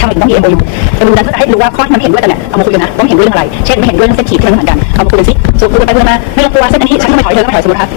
ทำไมถึงต้องมี MOU MOU นั้นเพื่อให้รู้ว่าข้อที่มันไม่เห็นด้วยกันเนี่ยเอามาคุยกันนะว่าไม่เห็นด้วยเรื่องอะไร เช่นไม่เห็นด้วยเรื่องเส้นขีดที่มันเหมือนกันเอามาคุยกันสิสรุปคุยกันไปคุยกันมาไม่ลงตัวเส้นอันนี้ฉันก็ไม่ถอยเธอก็ไม่ถอยสมมติครับ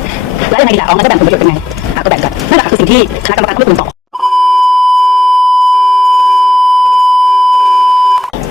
แล้วยังไงดีล่ะอ๋อมันจะแบ่งผลประโยชน์ยังไงอะก็แบ่งกันนั่นแหละคือสิ่งที่คณะกรรมการต้องไปตรวจสอบ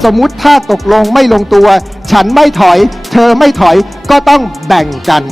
สมมุติถ้าตกลงไม่ลงตัว ฉันไม่ถอย เธอไม่ถอยก็ต้องแบ่งกัน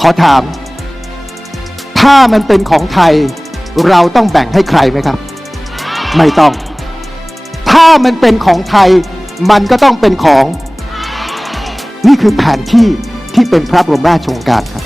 ขอถาม ถ้ามันเป็นของไทย เราต้องแบ่งให้ใครไหมครับ ไม่ต้อง ถ้ามันเป็นของไทย มันก็ต้องเป็นของ นี่คือแผนที่ที่เป็นพระบรมราชโองการครับ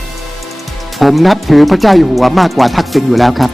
ผมนับถือพระเจ้าอยู่หัวมากกว่าทักษิณอยู่แล้วครับ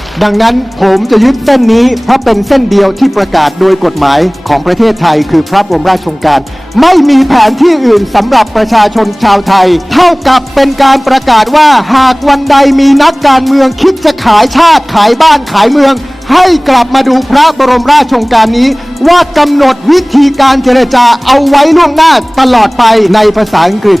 ดังนั้นผมจะยึดเส้นนี้เพราะเป็นเส้นเดียวที่ประกาศโดยกฎหมายของประเทศไทย คือพระบรมราชโองการ ไม่มีแผนที่อื่นสำหรับประชาชนชาวไทย เท่ากับเป็นการประกาศว่าหากวันใดมีนักการเมืองคิดจะขายชาติขายบ้านขายเมือง ให้กลับมาดูพระบรมราชโองการนี้ ว่ากำหนดวิธีการเจรจาเอาไว้ล่วงหน้าตลอดไปในภาษาอังกฤษ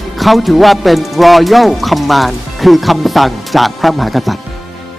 เขาถือว่าเป็น royal command คือคำสั่งจากพระมหากษัตริย์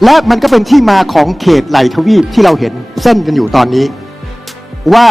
และมันก็เป็นที่มาของเขตไหลทวีปที่เราเห็นเส้นกันอยู่ตอนนี้ ว่า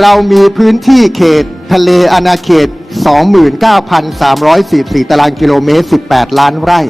เรามีพื้นที่เขตทะเลอาณาเขต 29,344 ตารางกิโลเมตร 18 ล้านไร่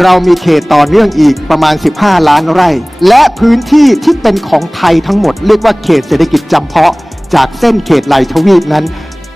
เรามีเขตต่อเนื่องอีกประมาณ 15 ล้านไร่ และพื้นที่ที่เป็นของไทยทั้งหมด เรียกว่าเขตเศรษฐกิจจำเพาะ จากเส้นเขตไหลทวีปนั้น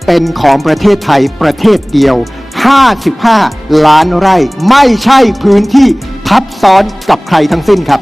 เป็นของประเทศไทยประเทศเดียว 55 ล้านไร่ ไม่ใช่พื้นที่ทับซ้อนกับใครทั้งสิ้นครับ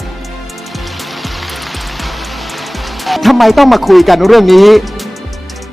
ทำไมต้องมาคุยกันเรื่องนี้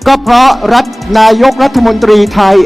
ก็เพราะรัฐนายกรัฐมนตรีไทย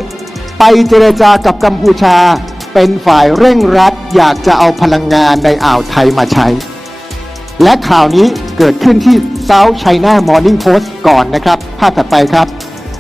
ไปเจรจากับกัมพูชา เป็นฝ่ายเร่งรัดอยากจะเอาพลังงานในอ่าวไทยมาใช้ และข่าวนี้เกิดขึ้นที่ South China Morning Post ก่อนนะครับ ภาพถัดไปครับ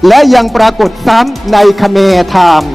และยังปรากฏซ้ำในคเมไทม์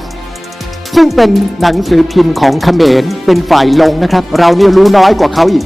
ซึ่งเป็นหนังสือพิมพ์ของเขมรเป็นฝ่ายลงนะครับ เราเนี่ยรู้น้อยกว่าเขาอีก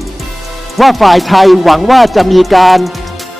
ว่าฝ่ายไทยหวังว่าจะมีการ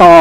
ต่อ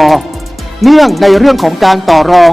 เนื่องในเรื่องของการต่อรอง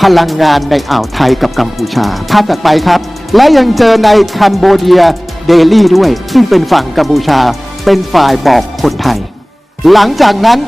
พลังงานในอ่าวไทยกับกัมพูชา ภาพถัดไปครับ และยังเจอในคัมโบเดียเดลี่ด้วย ซึ่งเป็นฝั่งกัมพูชาเป็นฝ่ายบอกคนไทย หลังจากนั้น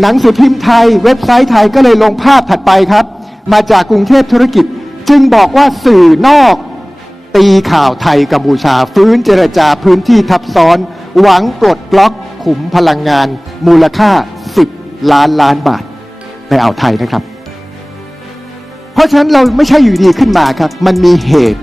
หนังสือพิมพ์ไทย เว็บไซต์ไทยก็เลยลงภาพถัดไปครับ มาจากกรุงเทพธุรกิจ จึงบอกว่าสื่อนอก ตีข่าวไทยกัมพูชา ฟื้นเจรจาพื้นที่ทับซ้อน หวังปลดล็อกขุมพลังงาน มูลค่า ล้านล้านบาทในอ่าวไทยนะครับ เพราะฉะนั้นเราไม่ใช่อยู่ดีขึ้นมาครับ มันมีเหตุ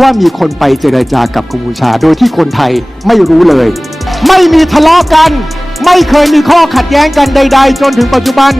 ว่ามีคนไปเจรจากับกัมพูชา โดยที่คนไทยไม่รู้เลย ไม่มีทะเลาะกัน ไม่เคยมีข้อขัดแย้งกันใด ๆ จนถึงปัจจุบัน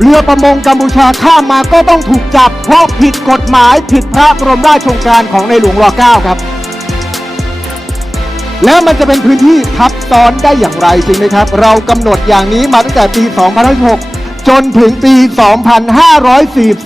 เรือประมงกัมพูชาข้ามมาก็ต้องถูกจับ เพราะผิดกฎหมายผิดพระบรมราชโองการของในหลวงรอเก้าครับ แล้วมันจะเป็นพื้นที่ทับซ้อนได้อย่างไรจริงไหมครับ เรากำหนดอย่างนี้มาตั้งแต่ปี 2006 จนถึงปี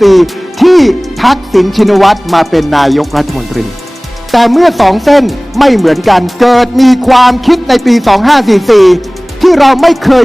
2544 ที่ทักษิณชินวัตรมาเป็นนายกรัฐมนตรี แต่เมื่อสองเส้นไม่เหมือนกันเกิดมีความคิดในปี 2544 ที่เราไม่เคย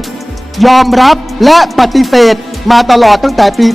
ยอมรับและปฏิเสธมาตลอดตั้งแต่ปี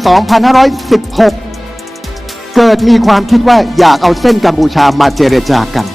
2516 เกิดมีความคิดว่าอยากเอาเส้นกัมพูชามาเจรจากัน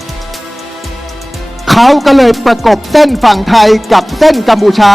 เขาก็เลยประกบเส้นฝั่งไทยกับเส้นกัมพูชา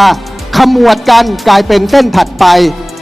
ขมวดกันกลายเป็นเส้นถัดไป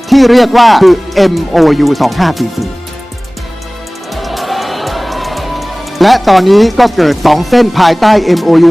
ที่เรียกว่าคือ MOU 2544 และตอนนี้ก็เกิด 2 เส้นภายใต้ MOU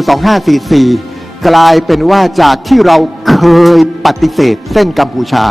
2544 กลายเป็นว่าจากที่เราเคยปฏิเสธเส้นกัมพูชา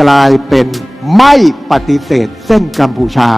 กลายเป็นไม่ปฏิเสธเส้นกัมพูชา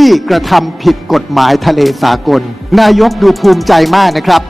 ที่กระทำผิดกฎหมายทะเลสากล นายกดูภูมิใจมากนะครับ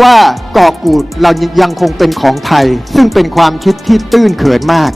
ว่าเกาะกูดเรายังคงเป็นของไทย ซึ่งเป็นความคิดที่ตื้นเขินมาก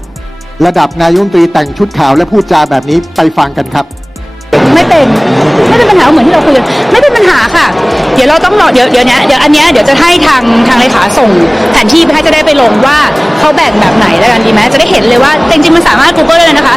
ระดับนายกรัฐมนตรีแต่งชุดขาวและพูดจาแบบนี้ไปฟังกันครับไม่เป็นไม่เป็นปัญหาเหมือนที่เราคุยกันไม่เป็นปัญหาค่ะ เดี๋ยวเราต้องรอเดี๋ยวเดี๋ยวนี้เดี๋ยวอันนี้เดี๋ยวจะให้ทางทางเลขาส่งแผนที่ไปให้จะได้ไปลงว่าเขาแบ่งแบบไหนแล้วกันดีไหมจะได้เห็นเลยว่าจริงๆมันสามารถ Google ได้เลยนะคะ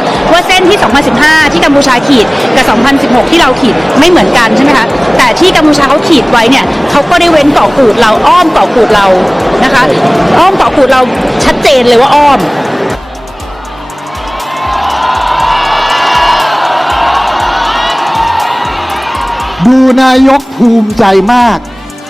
2015 ที่กัมพูชาขีดกับ 2016 ที่เราขีดไม่เหมือนกันใช่ไหมคะแต่ที่กัมพูชาเขาขีดไว้เนี่ยเขาก็ได้เว้นเกาะกูดเราอ้อมเกาะกูดเรานะคะ อ้อมเกาะกูดเราชัดเจนเลยว่าอ้อมผดูนายกภูมิใจมาก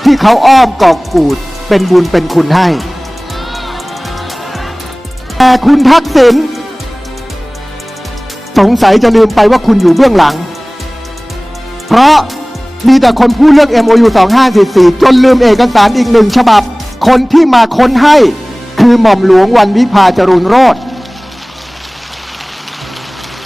ที่เขาอ้อมกอกกูดเป็นบุญเป็นคุณให้ แต่คุณทักษิณ สงสัยจะลืมไปว่าคุณอยู่เบื้องหลัง เพราะมีแต่คนพูดเรื่อง MOU 2544 จนลืมเอกสารอีกหนึ่งฉบับ คนที่มาค้นให้คือหม่อมหลวงวันวิภาจรุนโรธ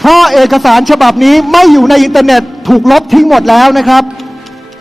เพราะเอกสารฉบับนี้ไม่อยู่ในอินเทอร์เน็ตถูกลบทิ้งหมดแล้วนะครับ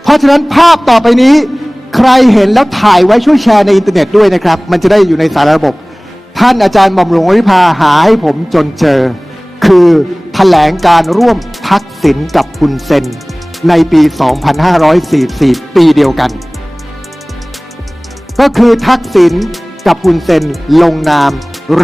เพราะฉะนั้นภาพต่อไปนี้ ใครเห็นแล้วถ่ายไว้ช่วยแชร์ในอินเทอร์เน็ตด้วยนะครับ มันจะได้อยู่ในสารระบบ ท่านอาจารย์หม่อมหลวงวิภาหาให้ผมจนเจอ คือแถลงการร่วมทักษิณกับคุณเซนในปี 2544 ปีเดียวกัน ก็คือทักษิณกับคุณเซนลงนาม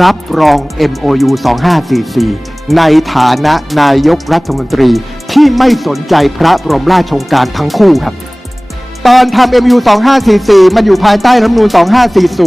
รับรอง MOU 2544 ในฐานะนายกรัฐมนตรีที่ไม่สนใจพระบรมราชโองการทั้งคู่ครับ ตอนทำ MOU 2544 มันอยู่ภายใต้รัฐมนูญ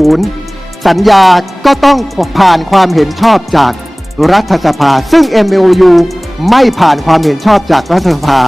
2540 สัญญาก็ต้องผ่านความเห็นชอบจาก รัฐสภา ซึ่ง MOU ไม่ผ่านความเห็นชอบจากรัฐสภา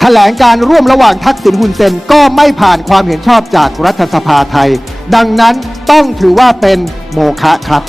แถลงการร่วมระหว่างทักษิณฮุนเซนก็ไม่ผ่านความเห็นชอบจากรัฐสภาไทย ดังนั้นต้องถือว่าเป็นโมฆะครับ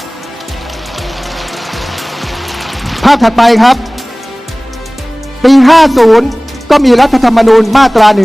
ภาพถัดไปครับ ปี 50 ก็มีรัฐธรรมนูญมาตรา 19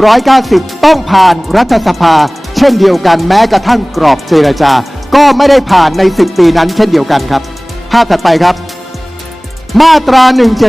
190 ต้องผ่านรัฐสภา เช่นเดียวกันแม้กระทั่งกรอบเจรจา ก็ไม่ได้ผ่านใน 10 ปีนั้นเช่นเดียวกันครับ ภาพถัดไปครับ มาตรา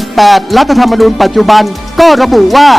178 รัฐธรรมนูญปัจจุบันก็ระบุว่า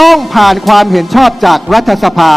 ต้องผ่านความเห็นชอบจากรัฐสภา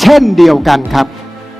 เช่นเดียวกันครับ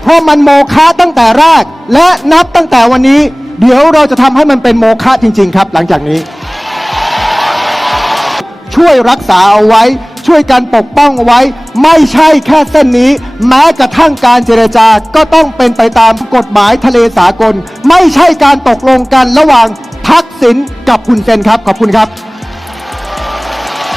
เพราะมันโมฆะตั้งแต่แรก และนับตั้งแต่วันนี้ เดี๋ยวเราจะทำให้มันเป็นโมฆะจริง ๆ ครับ หลังจากนี้ ช่วยรักษาเอาไว้ ช่วยกันปกป้องเอาไว้ ไม่ใช่แค่เส้นนี้ แม้กระทั่งการเจรจาก็ต้องเป็นไปตามกฎหมายทะเลสากล ไม่ใช่การตกลงกันระหว่างทักษิณกับคุณเซนครับ ขอบคุณครับ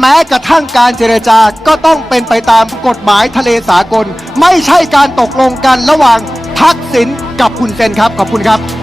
แม้กระทั่งการเจรจาก็ต้องเป็นไปตามกฎหมายทะเลสากล ไม่ใช่การตกลงกันระหว่างทักษิณกับคุณเซนครับ ขอบคุณครับ